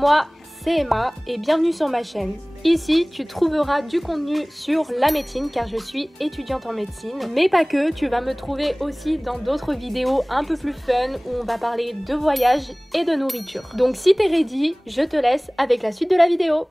Moi c'est Emma et bienvenue sur ma chaîne. Ici, tu trouveras du contenu sur la médecine car je suis étudiante en médecine. Mais pas que, tu vas me trouver aussi dans d'autres vidéos un peu plus fun où on va parler de voyage et de nourriture. Donc si t'es ready, je te laisse avec la suite de la vidéo.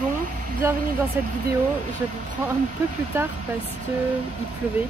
Bon, bienvenue dans cette vidéo. Je vous prends un peu plus tard parce que il pleuvait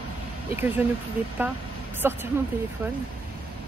et que je ne pouvais pas sortir mon téléphone.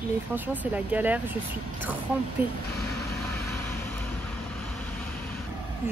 Mais franchement, c'est la galère. Je suis trempée.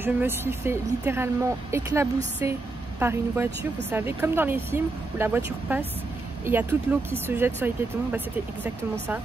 Je me suis fait littéralement éclabousser par une voiture. Vous savez, comme dans les films où la voiture passe et il y a toute l'eau qui se jette sur les piétons. Bah, C'était exactement ça.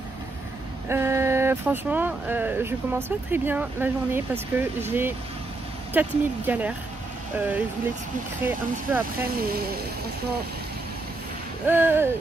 Euh, franchement, euh, je commence pas très bien la journée parce que j'ai 4000 galères. Euh, je vous l'expliquerai un petit peu après, mais franchement, euh,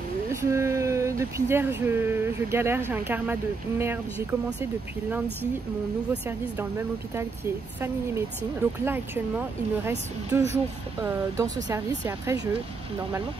je, depuis hier, je, galère, j'ai un karma de merde. J'ai commencé depuis lundi mon nouveau service dans le même hôpital qui est Family Médecine. Donc là, actuellement, il me reste deux jours euh, dans ce service et après, je, normalement,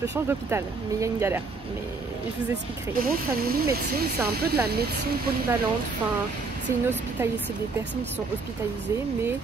je change d'hôpital. Mais il y a une galère. Mais je vous expliquerai. En gros, Family Médecine, c'est un peu de la médecine polyvalente. Enfin, c'est une hospitalisée, des personnes qui sont hospitalisées, mais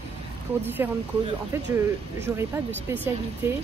pour différentes causes. En fait, je n'aurai pas de spécialité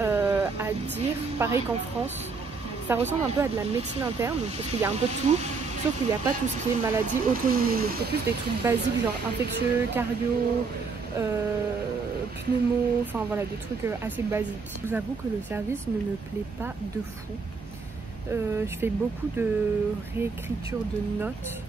euh, à dire, pareil qu'en France. Ça ressemble un peu à de la médecine interne, parce qu'il y a un peu de tout, sauf qu'il n'y a pas tout ce qui est maladie auto-immune. C'est plus des trucs basiques, genre infectieux, cardio, euh, pneumo, enfin voilà, des trucs euh, assez basiques. Je vous avoue que le service ne me plaît pas de fou. Je fais beaucoup de réécriture de notes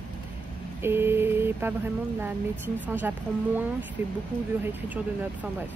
et pas vraiment de la médecine. Enfin, j'apprends moins, je fais beaucoup de réécriture de notes. Enfin bref,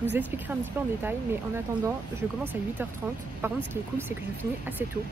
je vous expliquerai un petit peu en détail, mais en attendant, je commence à 8h30. Par contre, ce qui est cool, c'est que je finis assez tôt.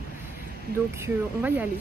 Donc, euh, on va y aller.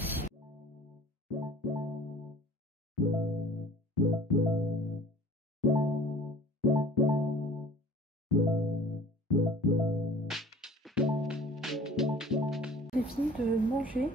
J'ai fini de manger.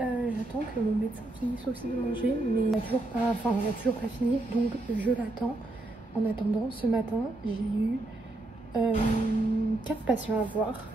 Euh, J'attends que mon médecin finisse aussi de manger, mais il n'a toujours pas, enfin, a toujours pas fini, donc je l'attends. En attendant, ce matin, j'ai eu euh, quatre patients à voir.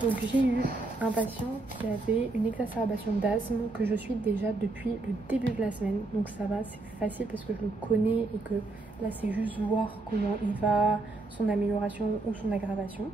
Donc j'ai eu un patient qui avait une exacerbation d'asthme que je suis déjà depuis le début de la semaine. Donc ça va, c'est facile parce que je le connais et que là c'est juste voir comment il va, son amélioration ou son aggravation.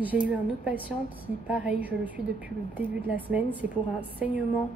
J'ai eu un autre patient qui, pareil, je le suis depuis le début de la semaine. C'est pour un saignement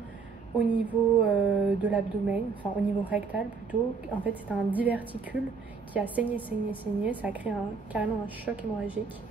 au niveau euh, de l'abdomen, enfin au niveau rectal plutôt. En fait, c'est un diverticule qui a saigné, saigné, saigné. Ça a créé un, carrément un choc hémorragique.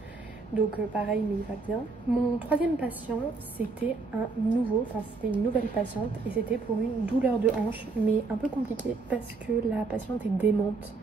Donc euh, pareil, mais il va bien. Mon troisième patient, c'était un nouveau, enfin c'était une nouvelle patiente et c'était pour une douleur de hanche, mais un peu compliqué parce que la patiente est démente.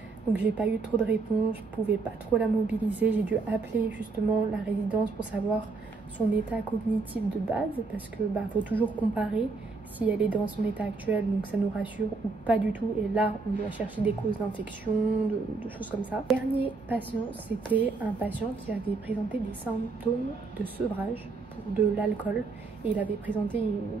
Donc j'ai pas eu trop de réponses, je pouvais pas trop la mobiliser. J'ai dû appeler justement la résidence pour savoir son état cognitif de base parce que bah faut toujours comparer si elle est dans son état actuel, donc ça nous rassure ou pas du tout. Et là, on doit chercher des causes d'infection, de, choses comme ça. Dernier patient, c'était un patient qui avait présenté des symptômes de sevrage pour de l'alcool. Il avait présenté une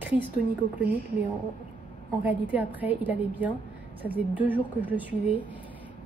crise tonico-clonique, mais en, réalité, après, il allait bien. Ça faisait deux jours que je le suivais.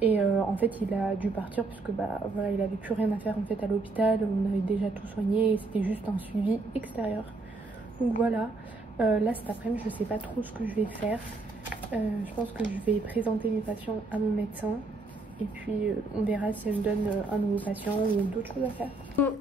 Et euh, en fait, il a dû partir puisque bah voilà, il avait plus rien à faire en fait à l'hôpital. On avait déjà tout soigné c'était juste un suivi extérieur. Donc voilà. Euh, là cet après-midi, je sais pas trop ce que je vais faire. Euh, je pense que je vais présenter mes patients à mon médecin et puis on verra si elle me donne un nouveau patient ou d'autres choses à faire.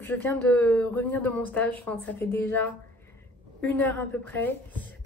Je viens de revenir de mon stage. Enfin, ça fait déjà une heure à peu près.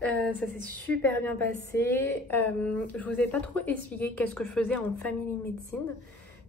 Euh, ça s'est super bien passé. Euh, je vous ai pas trop expliqué qu'est-ce que je faisais en family médecine.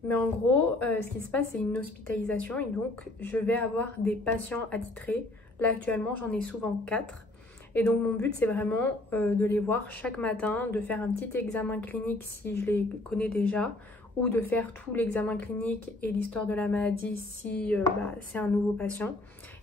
Mais en gros, euh, ce qui se passe, c'est une hospitalisation et donc je vais avoir des patients attitrés. Là, actuellement, j'en ai souvent 4. Et donc, mon but, c'est vraiment de les voir chaque matin, de faire un petit examen clinique si je les connais déjà, ou de faire tout l'examen clinique et l'histoire de la maladie si bah, c'est un nouveau patient.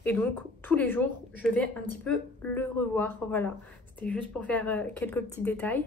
Et donc, tous les jours, je vais un petit peu le revoir. Voilà, c'était juste pour faire euh, quelques petits détails.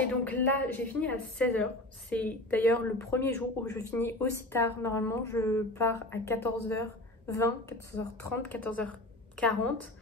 Et donc là, j'ai fini à 16h. C'est d'ailleurs le premier jour où je finis aussi tard. Normalement, je pars à 14h20, 14h30, 14h40.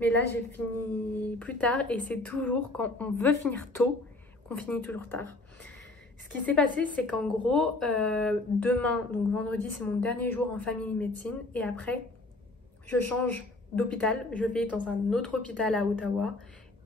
Mais là, j'ai fini plus tard et c'est toujours quand on veut finir tôt qu'on finit toujours tard. Ce qui s'est passé, c'est qu'en gros, euh, demain, donc vendredi, c'est mon dernier jour en famille médecine. Et après, je change d'hôpital. Je vais dans un autre hôpital à Ottawa.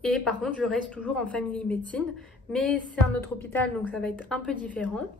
Et par contre, je reste toujours en family médecine. Mais c'est un autre hôpital, donc ça va être un peu différent.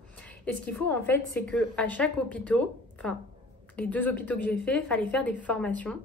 Et ce qu'il faut en fait, c'est que à chaque hôpital, enfin les deux hôpitaux que j'ai fait, fallait faire des formations.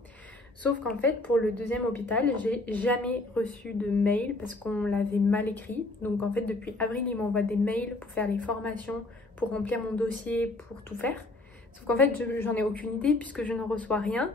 Sauf qu'en fait, pour le deuxième hôpital, j'ai jamais reçu de mail parce qu'on l'avait mal écrit. Donc en fait, depuis avril, il m'envoie des mails pour faire les formations, pour remplir mon dossier, pour tout faire. Sauf qu'en fait, j'en ai aucune idée puisque je ne reçois rien.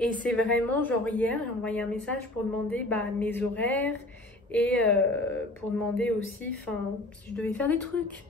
Et c'est vraiment, genre hier, j'ai envoyé un message pour demander bah, mes horaires et euh, pour demander aussi si je devais faire des trucs.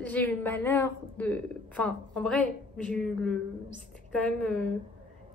J'ai eu le malheur de... Enfin, en vrai, j'ai eu le... C'était quand même... Euh,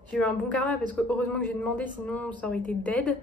j'ai eu un bon karma parce que heureusement que j'ai demandé, sinon ça aurait été dead.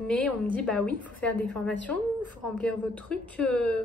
Mais on me dit, bah oui, il faut faire des formations, il faut remplir vos trucs. Euh,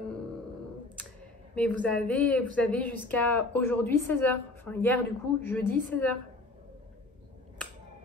mais vous avez, vous avez jusqu'à aujourd'hui 16h. Enfin, hier du coup, jeudi 16h.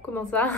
Comment ça?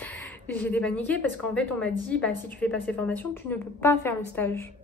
J'étais paniquée parce qu'en fait, on m'a dit, bah si tu fais pas ces formations, tu ne peux pas faire le stage.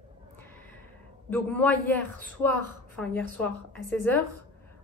Donc moi, hier soir, enfin hier soir à 16h,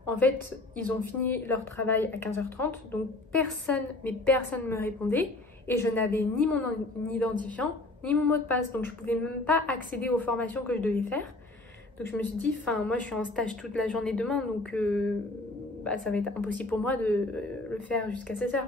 en fait, ils ont fini leur travail à 15h30, donc personne, mais personne ne me répondait, et je n'avais ni mon identifiant, ni mon mot de passe, donc je pouvais même pas accéder aux formations que je devais faire. Donc je me suis dit, enfin moi je suis en stage toute la journée demain, donc euh, bah, ça va être impossible pour moi de euh, le faire jusqu'à 16h.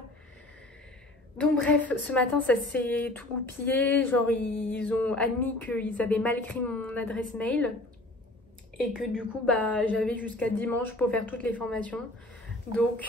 Donc bref, ce matin ça s'est tout goupillé, genre ils ont admis qu'ils avaient mal écrit mon adresse mail, et que du coup bah j'avais jusqu'à dimanche pour faire toutes les formations donc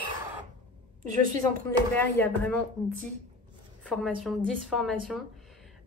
je suis en train de les faire il y a vraiment 10 formations 10 formations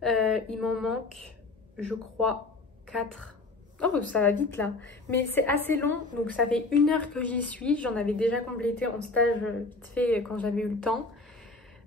euh, il m'en manque je crois 4 Oh, ça va vite là. Mais c'est assez long, donc ça fait une heure que j'y suis. J'en avais déjà complété en stage vite fait quand j'avais eu le temps.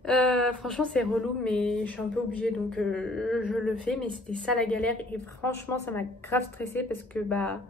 Euh, franchement, c'est relou, mais je suis un peu obligée, donc euh, je le fais. Mais c'était ça la galère, et franchement, ça m'a grave stressée parce que bah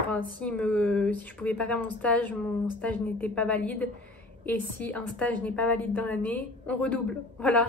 Enfin, si, si je pouvais pas faire mon stage, mon stage n'était pas valide. Et si un stage n'est pas valide dans l'année, on redouble. Voilà.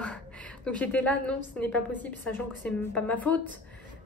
Donc j'étais là, non, ce n'est pas possible, sachant que c'est pas ma faute.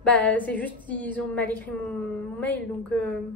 Bah, c'est juste ils ont mal écrit mon, mail. Donc euh,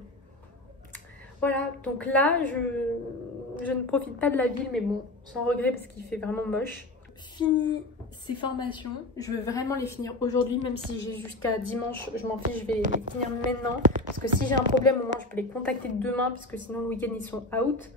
voilà. Donc là, je ne profite pas de la ville, mais bon, sans regret parce qu'il fait vraiment moche fini ces formations. Je veux vraiment les finir aujourd'hui, même si j'ai jusqu'à dimanche, je m'en fiche, je vais les finir maintenant. Parce que si j'ai un problème, au moins je peux les contacter demain, parce que sinon le week-end ils sont out.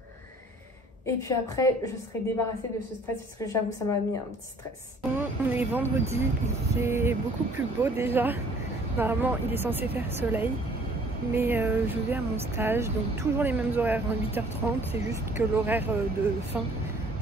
Et puis après, je serai débarrassée de ce stress, parce que j'avoue, ça m'a mis un petit stress. On est vendredi, il fait beaucoup plus beau déjà. Normalement, il est censé faire soleil. Mais euh, je vais à mon stage, donc toujours les mêmes horaires, 8h30, c'est juste que l'horaire euh, de fin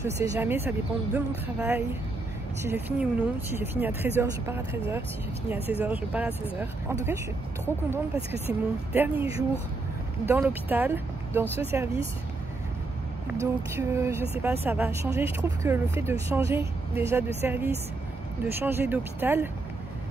je sais jamais, ça dépend de mon travail, si j'ai fini ou non. Si j'ai fini à 13h, je pars à 13h. Si j'ai fini à 16h, je pars à 16h. En tout cas, je suis trop contente parce que c'est mon dernier jour dans l'hôpital, dans ce service. Donc, euh, je sais pas, ça va changer. Je trouve que le fait de changer déjà de service, de changer d'hôpital,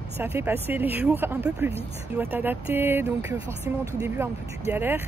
ça fait passer les jours un peu plus vite. Tu dois t'adapter, donc euh, forcément au tout début un peu tu galères.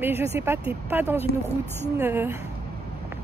Mais je sais pas, t'es pas dans une routine... Euh,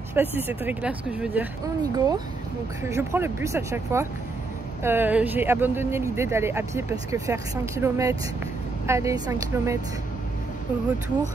je sais pas si c'est très clair ce que je veux dire. On y go. Donc je prends le bus à chaque fois. Euh, j'ai abandonné l'idée d'aller à pied parce que faire 5 km aller 5 km retour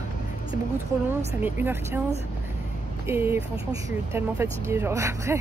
c'est beaucoup trop long, ça met 1h15 et franchement je suis tellement fatiguée genre après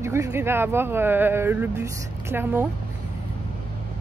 du coup je préfère avoir euh, le bus clairement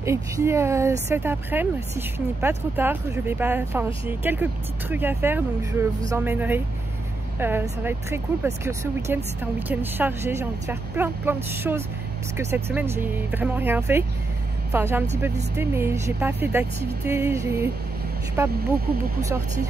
et puis euh, cet après-midi si je finis pas trop tard je vais pas enfin j'ai quelques petits trucs à faire donc je vous emmènerai euh, ça va être très cool parce que ce week-end c'est un week-end chargé, j'ai envie de faire plein plein de choses puisque cette semaine j'ai vraiment rien fait. Enfin j'ai un petit peu visité mais j'ai pas fait d'activité, je suis pas beaucoup beaucoup sortie.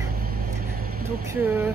Donc euh...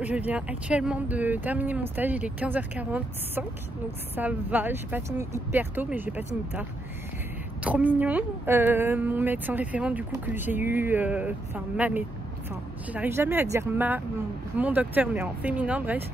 Je viens actuellement de terminer mon stage, il est 15h45 donc ça va, j'ai pas fini hyper tôt mais j'ai pas fini tard trop mignon. Euh, mon médecin référent du coup que j'ai eu, euh, enfin ma enfin j'arrive jamais à dire ma, mon, docteur mais en féminin bref,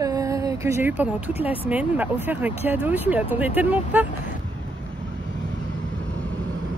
euh, que j'ai eu pendant toute la semaine m'a offert un cadeau, je m'y attendais tellement pas.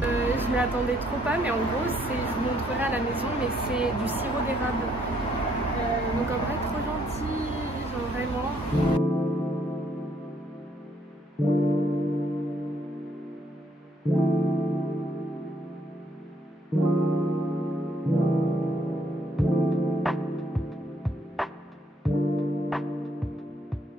je m'y attendais trop pas mais en gros je vous montrerai à la maison mais c'est du sirop d'érable. donc en vrai trop gentil, genre vraiment.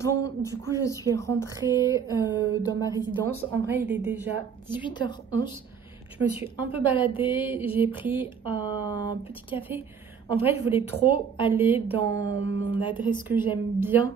Bon, du coup, je suis rentrée euh, dans ma résidence. En vrai, il est déjà 18h11. Je me suis un peu baladée. J'ai pris un petit café. En vrai, je voulais trop aller dans mon adresse que j'aime bien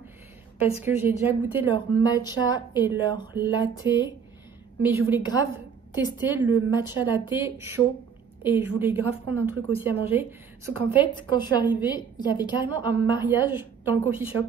parce que j'ai déjà goûté leur matcha et leur latte. Mais je voulais grave tester le matcha latte chaud et je voulais grave prendre un truc aussi à manger. Sauf qu'en fait, quand je suis arrivée, il y avait carrément un mariage dans le coffee shop.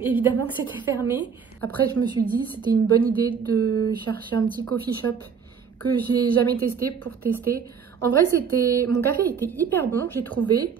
Évidemment que c'était fermé. Après, je me suis dit c'était une bonne idée de chercher un petit coffee shop que j'ai jamais testé pour tester. En vrai, c'était mon café était hyper bon, j'ai trouvé.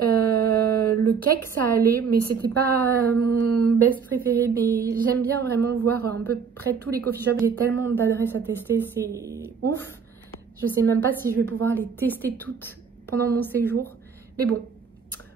Euh, le cake ça allait mais c'était pas mon best préféré mais j'aime bien vraiment voir un peu près tous les coffee shops j'ai tellement d'adresses à tester c'est ouf je sais même pas si je vais pouvoir les tester toutes pendant mon séjour mais bon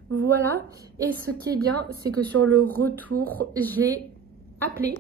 voilà et ce qui est bien c'est que sur le retour j'ai appelé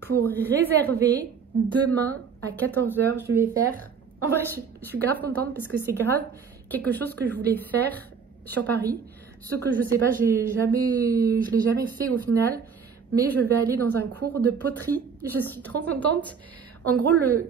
pour réserver demain à 14h je vais faire en vrai je, suis grave contente parce que c'est grave quelque chose que je voulais faire sur Paris. Ce que je sais pas, j'ai jamais, je l'ai jamais fait au final. Mais je vais aller dans un cours de poterie. Je suis trop contente. En gros, le,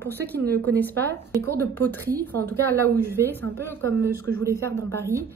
pour ceux qui ne connaissent pas, les cours de poterie, en tout cas là où je vais, c'est un peu comme ce que je voulais faire dans Paris.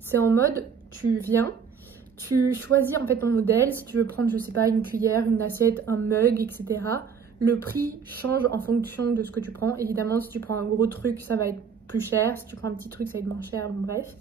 C'est en mode, tu viens, tu choisis en fait ton modèle, si tu veux prendre, je sais pas, une cuillère, une assiette, un mug, etc. Le prix change en fonction de ce que tu prends. Évidemment, si tu prends un gros truc, ça va être plus cher. Si tu prends un petit truc, ça va être moins cher. Bon, bref.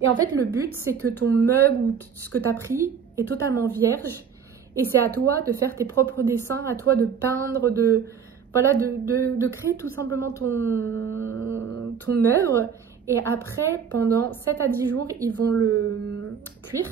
Et en fait, le but, c'est que ton mug ou ce que tu as pris est totalement vierge. Et c'est à toi de faire tes propres dessins, à toi de peindre, de, voilà, de, de, créer tout simplement ton, ton œuvre. Et après, pendant 7 à 10 jours, ils vont le cuire.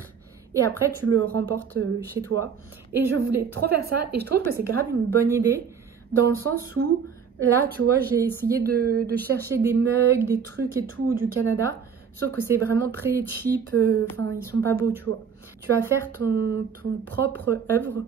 Et après, tu le remportes chez toi. Et je voulais trop faire ça. Et je trouve que c'est grave une bonne idée. Dans le sens où Là, tu vois, j'ai essayé de, chercher des mugs, des trucs et tout du Canada. Sauf que c'est vraiment très cheap. Euh, enfin, ils sont pas beaux, tu vois. Tu vas faire ton, ton propre œuvre.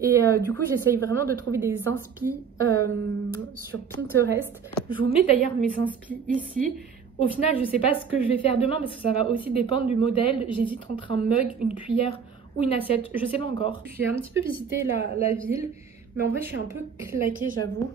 Et euh, du coup, j'essaye vraiment de trouver des inspi euh, sur Pinterest. Je vous mets d'ailleurs mes inspi ici. Au final, je sais pas ce que je vais faire demain parce que ça va aussi dépendre du modèle. J'hésite entre un mug, une cuillère ou une assiette. Je sais pas encore. J'ai un petit peu visité la, la ville. Mais en vrai, je suis un peu claquée, j'avoue.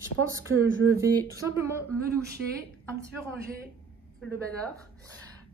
Je pense que je vais tout simplement me doucher, un petit peu ranger le bazar.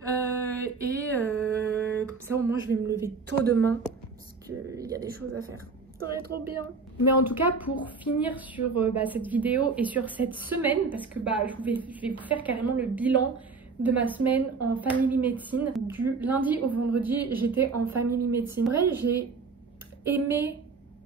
Euh, et euh, comme ça, au moins, je vais me lever tôt demain. Parce qu'il y a des choses à faire. Trop bien. Mais en tout cas, pour finir sur euh, bah, cette vidéo et sur cette semaine, parce que bah, je, vais, je vais vous faire carrément le bilan de ma semaine en family médecine. Du lundi au vendredi, j'étais en family médecine. En vrai, j'ai aimé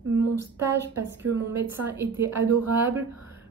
mon stage parce que mon médecin était adorable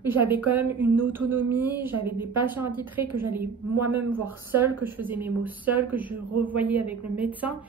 j'avais quand même une autonomie, j'avais des patients attitrés que j'allais moi-même voir seule, que je faisais mes mots seule, que je revoyais avec le médecin.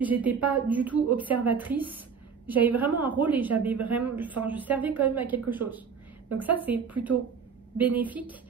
J'étais pas du tout observatrice, j'avais vraiment un rôle et j'avais vraiment, enfin je servais quand même à quelque chose. Donc ça c'est plutôt bénéfique.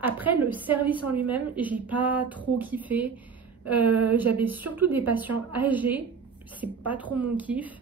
Après le service en lui-même, j'ai pas trop kiffé. Euh, j'avais surtout des patients âgés, c'est pas trop mon kiff.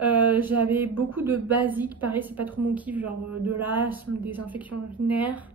Euh, j'avais beaucoup de basiques, pareil, c'est pas trop mon kiff, genre euh, de l'asthme, des infections urinaires.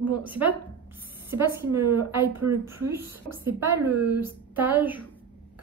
Bon, c'est pas, c'est pas ce qui me hype le plus. C'est pas le stage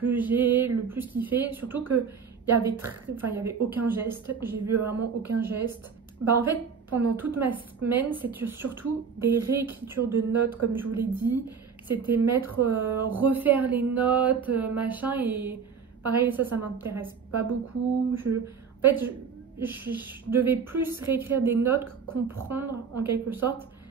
que j'ai le plus kiffé, surtout que il y avait enfin, il y avait aucun geste, j'ai vu vraiment aucun geste. Bah en fait, pendant toute ma semaine, c'était surtout des réécritures de notes, comme je vous l'ai dit. C'était mettre, refaire les notes, machin, et Pareil, ça, ça m'intéresse pas beaucoup. Je, en fait, je, devais plus réécrire des notes que comprendre en quelque sorte.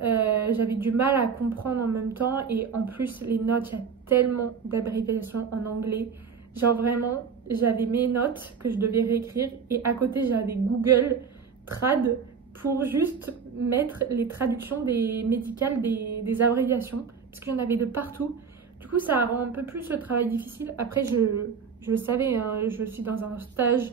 Euh, j'avais du mal à comprendre en même temps et en plus les notes, il y a tellement d'abréviations en anglais. Genre vraiment, j'avais mes notes que je devais réécrire et à côté j'avais Google Trad pour juste mettre les traductions des médicales des, des abréviations parce qu'il y en avait de partout. Du coup, ça rend un peu plus le travail difficile. Après, je, je le savais, hein, je suis dans un stage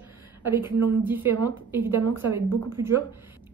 avec une langue différente. Évidemment que ça va être beaucoup plus dur.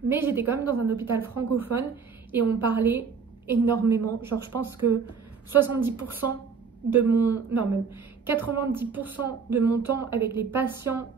Mais j'étais quand même dans un hôpital francophone et on parlait énormément. Genre, je pense que 70% de mon... Non, même 90% de mon temps avec les patients,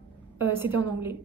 euh, c'était en anglais.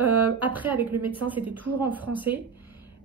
Euh, après, avec le médecin, c'était toujours en français.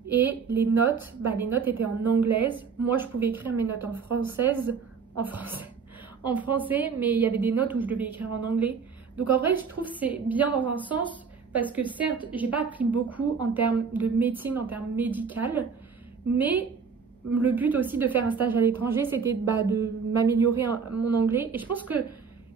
Et les notes, bah, les notes étaient en anglaise. Moi, je pouvais écrire mes notes en française, en français, en français, mais il y avait des notes où je devais écrire en anglais. Donc en vrai, je trouve c'est bien dans un sens parce que certes, j'ai pas appris beaucoup en termes de médecine, en termes médical, mais le but aussi de faire un stage à l'étranger, c'était bah, de m'améliorer mon anglais. Et je pense que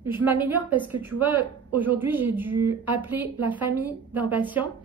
je m'améliore parce que tu vois, aujourd'hui, j'ai dû appeler la famille d'un patient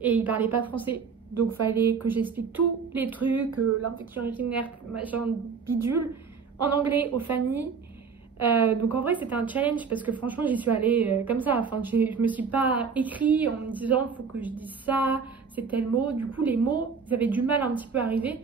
et il parlait pas français. Donc, fallait que j'explique tous les trucs, euh, l'infection urinaire, machin, bidule, en anglais aux familles. Euh, donc en vrai c'était un challenge parce que franchement j'y suis allée euh, comme ça, enfin je me suis pas écrit en me disant faut que je dise ça, c'est tel mot, du coup les mots ils avaient du mal un petit peu à arriver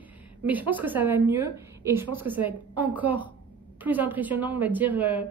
mais je pense que ça va mieux et je pense que ça va être encore plus impressionnant on va dire euh,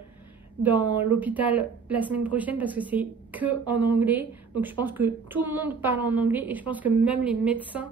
dans l'hôpital la semaine prochaine parce que c'est que en anglais donc je pense que tout le monde parle en anglais et je pense que même les médecins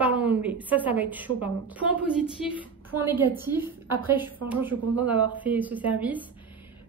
parlent en anglais, ça ça va être chaud par contre. Point positif, Point négatif, après je, franchement je suis contente d'avoir fait ce service.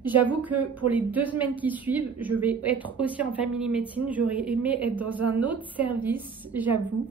J'avoue que pour les deux semaines qui suivent, je vais être aussi en family médecine. J'aurais aimé être dans un autre service, j'avoue.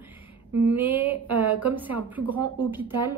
Mais euh, comme c'est un plus grand hôpital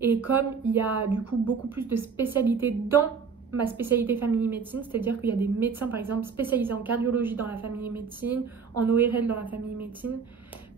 et comme il y a du coup beaucoup plus de spécialités dans ma spécialité family médecine, c'est-à-dire qu'il y a des médecins par exemple spécialisés en cardiologie dans la famille médecine, en ORL dans la famille médecine,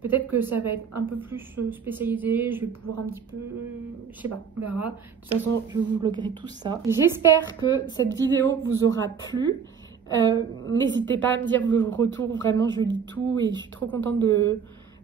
Peut-être que ça va être un peu plus euh, spécialisé, je vais pouvoir un petit peu... Je sais pas, on verra. De toute façon, je vous vloguerai tout ça. J'espère que cette vidéo vous aura plu. Euh, n'hésitez pas à me dire vos retours, vraiment je lis tout et je suis trop contente de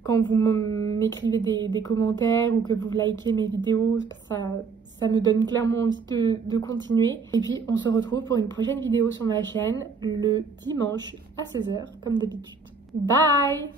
quand vous m'écrivez des, commentaires ou que vous likez mes vidéos, ça, me donne clairement envie de, continuer. Et puis on se retrouve pour une prochaine vidéo sur ma chaîne le dimanche à 16h comme d'habitude. Bye.